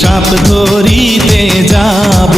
সাপ ধরিতে যাব।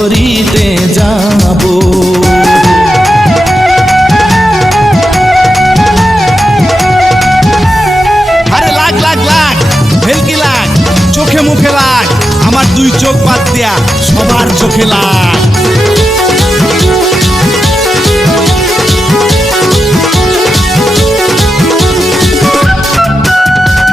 সাপ যাব। চোখে মুখে লাগ আমার দুই চোখ বাদ দেয়া সবার চোখে লাগ।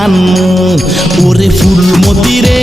টানমু ওরে ফুলমতি রে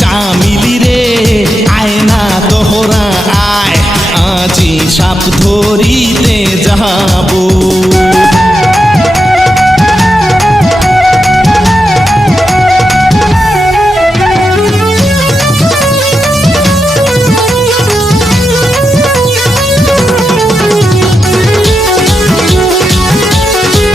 চামিলি রে আয় না তোহরা আয়। আজি সাপ ধরিতে যাব।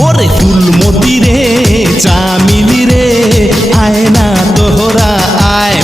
ওরে ফুলমতি রে চামিলি রে, আয় না তোহরা আয়।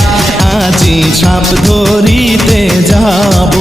আজি সাপ ধরিতে যাব।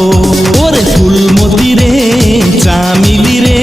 ওরে ফুলমতি রে চামিলি রে,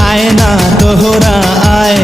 আয় না তোহরা আয়।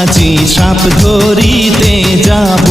আজি সাপ ধরিতে যাব।